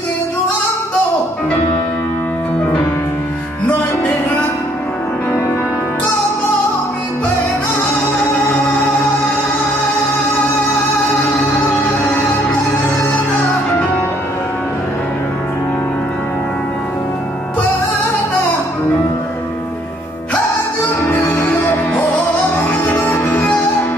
Singing